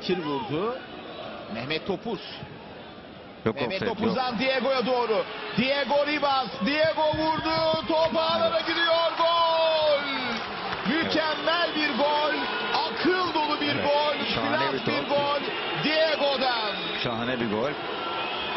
Bekir vurdu. Mehmet Topuz. Yok Mehmet. Topuz'dan Diego'ya doğru. Diego Ribas. Diego vurdu. Top ağlara gidiyor. Gol. Mükemmel bir gol. Akıl dolu bir Evet, gol. şahane bir bir gol. Diego'dan. Şahane bir gol.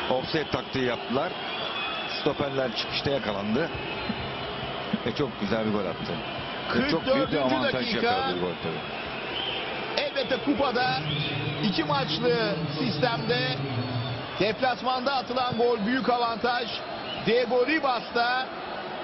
Offside taktiği yaptılar. Stoperler çıkışta yakalandı. Ve çok güzel bir gol attı. Ve çok büyük bir 44. avantaj dakika. yakaladı gol tabii. Elbette kupada iki maçlı sistemde deplasmanda atılan gol büyük avantaj. Diego Ribas da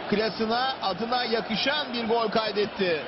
klasına adına yakışan bir gol kaydetti.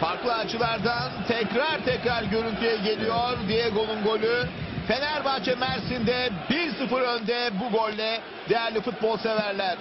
Farklı açılardan tekrar tekrar görüntüye geliyor Diego'nun golü. Fenerbahçe Mersin'de 1-0 önde bu golle değerli futbol severler.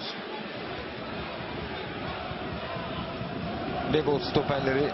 Bebo stoperleri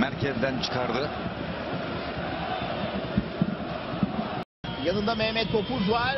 merkezden çıkardı. Yanında Mehmet Topuz var.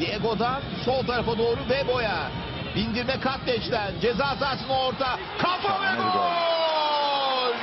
Diego'dan sol tarafa doğru Bebo'ya. Bindirme Katteç'ten ceza sahasına orta. Kafa ve gol!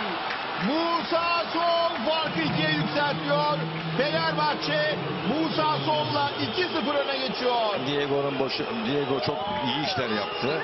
Musa Sol farkı ikiye yükseltiyor. Fenerbahçe Musa Sol'la 2-0 öne geçiyor. Diego'nun boşu, Diego çok iyi işler yaptı.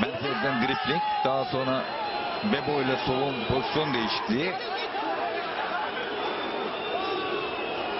Merkezden dripling, daha sonra Bebo ile solun pozisyon değişikliği.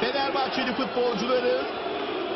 Fenerbahçeli futbolcuların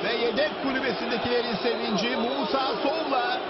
ve yedek kulübesindekilerin sevinci Musa Sol'la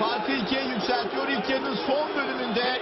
farkı ikiye yükseltiyor. İlk yarının son bölümünde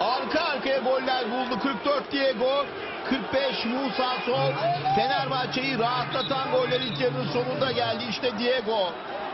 arka arkaya goller buldu. 44 Diego, 45 Musa Sol. Fenerbahçe'yi rahatlatan goller ilk yarının sonunda geldi. İşte Diego,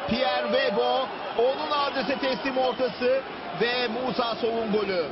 Pierre Bebo, onun adrese teslim ortası ve Musa Sol'un golü.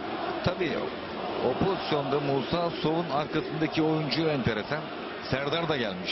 Tabii o, o pozisyonda Musa Sov'un arkasındaki oyuncu enteresan. Serdar da gelmiş.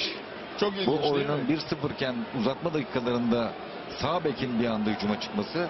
Çok ilginç Bu oyunun 1-0 iken uzatma dakikalarında sağ bekin bir anda hücuma çıkması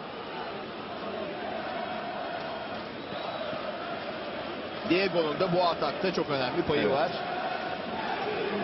Diego'nun da bu atakta çok önemli payı Evet. var.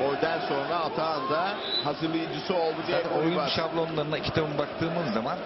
Golden sonra atağın da hazırlayıcısı oldu zaten Diego oyun Ribas. şablonlarına iki takım baktığımız zaman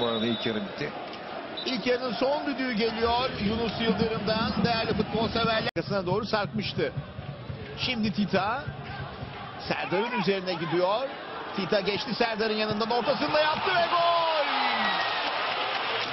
bu arada ilk yarı bitti. İlk yarının son düdüğü geliyor Yunus Yıldırım'dan değerli futbol severler doğru sarkmıştı. Şimdi Tita Serdar'ın üzerine gidiyor. Tita geçti Serdar'ın yanından ortasında yaptı ve gol!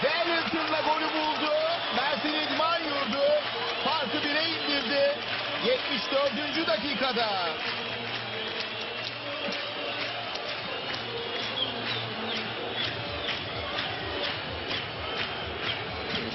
Wellington'la golü buldu. Mersin İdman Yurdu. 74. dakikada.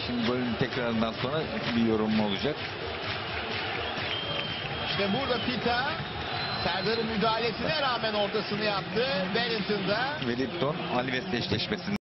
Şimdi golün tekrarından sonra bir yorum olacak. İşte burada Tita Serdar'ın müdahalesine rağmen ortasını yaptı. Wellington'da Wellington Alves'le eşleşmesinde